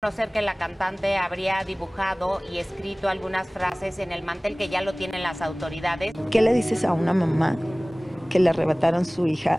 conocer que la cantante habría dibujado y escrito algunas frases en el mantel que ya lo tienen las autoridades. ¿Qué le dices a una mamá que le arrebataron su hija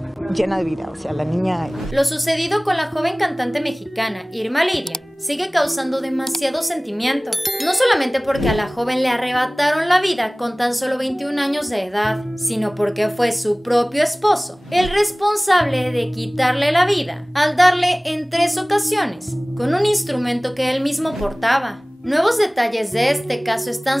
llena de vida? O sea, la niña... Lo sucedido con la joven cantante mexicana Irma Lidia sigue causando demasiado sentimiento, no solamente porque a la joven le arrebataron la vida con tan solo 21 años de edad, sino porque fue su propio esposo el responsable de quitarle la vida al darle en tres ocasiones con un instrumento que él mismo portaba. Nuevos detalles de este caso están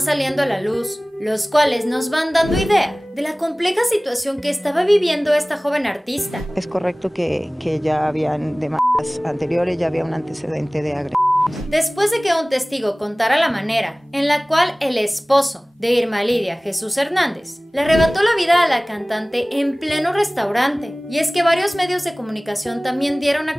saliendo a la luz, los cuales nos van dando idea de la compleja situación que estaba viviendo esta joven artista. Es correcto que, que ya habían demandas anteriores, ya había un antecedente de agresión. Después de que un testigo contara la manera en la cual el esposo de Irma Lidia, Jesús Hernández, le arrebató la vida a la cantante en pleno restaurante. Y es que varios medios de comunicación también dieron a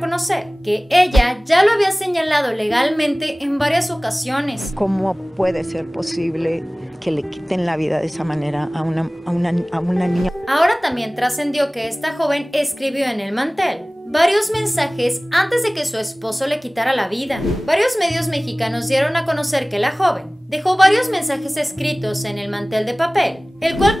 conocer que ella ya lo había señalado legalmente en varias ocasiones. ¿Cómo puede ser posible que le quiten la vida de esa manera a una, a una, a una niña? Ahora también trascendió que esta joven escribió en el mantel varios mensajes antes de que su esposo le quitara la vida. Varios medios mexicanos dieron a conocer que la joven dejó varios mensajes escritos en el mantel de papel, el cual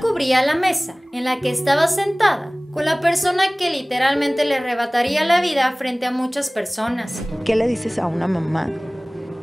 cubría la mesa en la que estaba sentada con la persona que literalmente le arrebataría la vida frente a muchas personas. ¿Qué le dices a una mamá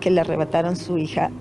que le arrebataron su hija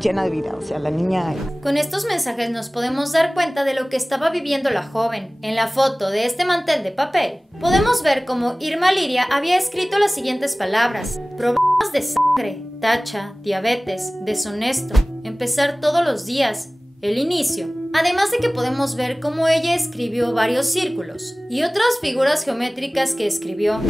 llena de vida, o sea, la niña... Con estos mensajes nos podemos dar cuenta de lo que estaba viviendo la joven. En la foto de este mantel de papel, podemos ver cómo Irma Liria había escrito las siguientes palabras. Problemas de sangre, tacha, diabetes, deshonesto, empezar todos los días, el inicio, Además de que podemos ver cómo ella escribió varios círculos y otras figuras geométricas que escribió.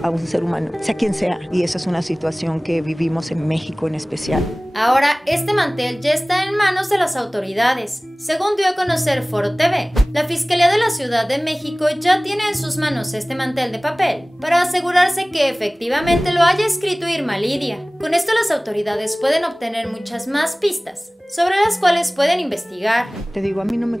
A un ser humano, sea quien sea. Y esa es una situación que vivimos en México en especial. Ahora, este mantel ya está en manos de las autoridades. Según dio a conocer Foro TV, la Fiscalía de la Ciudad de México ya tiene en sus manos este mantel de papel para asegurarse que efectivamente lo haya escrito Irma Lidia. Con esto las autoridades pueden obtener muchas más pistas sobre las cuales pueden investigar. Te digo, a mí no me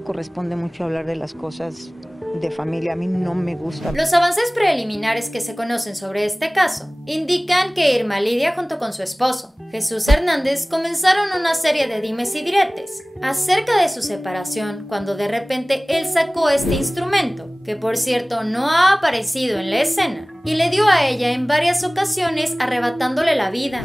corresponde mucho hablar de las cosas de familia, a mí no me gusta. Los avances preliminares que se conocen sobre este caso indican que Irma Lidia junto con su esposo, Jesús Hernández, comenzaron una serie de dimes y diretes acerca de su separación cuando de repente él sacó este instrumento, que por cierto no ha aparecido en la escena, y le dio a ella en varias ocasiones arrebatándole la vida.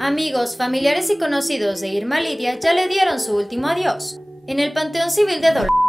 Amigos, familiares y conocidos de Irma Lidia ya le dieron su último adiós. En el Panteón Civil de Dolores,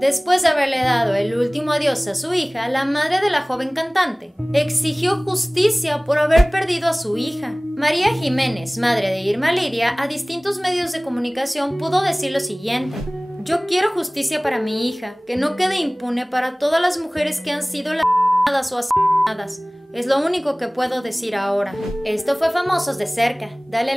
Después de haberle dado el último adiós a su hija, la madre de la joven cantante exigió justicia por haber perdido a su hija. María Jiménez, madre de Irma Lidia, a distintos medios de comunicación pudo decir lo siguiente. Yo quiero justicia para mi hija, que no quede impune para todas las mujeres que han sido lastimadas o asesinadas. Es lo único que puedo decir ahora. Esto fue Famosos de cerca. Dale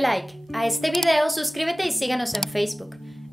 like a este video, suscríbete y síganos en Facebook.